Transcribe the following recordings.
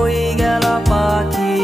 হয়ে গেল পাখি।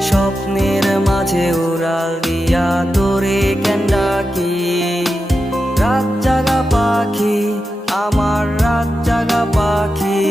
স্বপ্নের মাঝে উড়াল দিয়া তোরে কেন ডাকি? রাত জাগা পাখি, আমার রাত জাগা পাখি।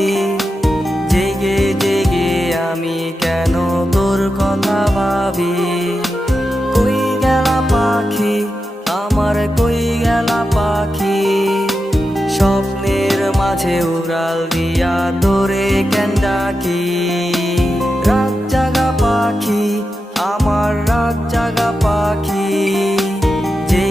জেগে জেগে আমি কেন তোর কথা ভাবি? কই গেলা পাখি, আমার কই গেলা পাখি? স্বপ্নের মাঝে উড়াল দিয়া তোরে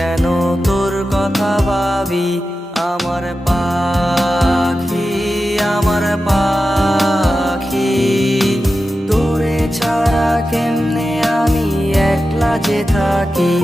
কেন তোর কথা ভাবি? আমার পাখি আমার পাখি। তোরে ছাড়া কেমনে আমি একলা যে থাকি?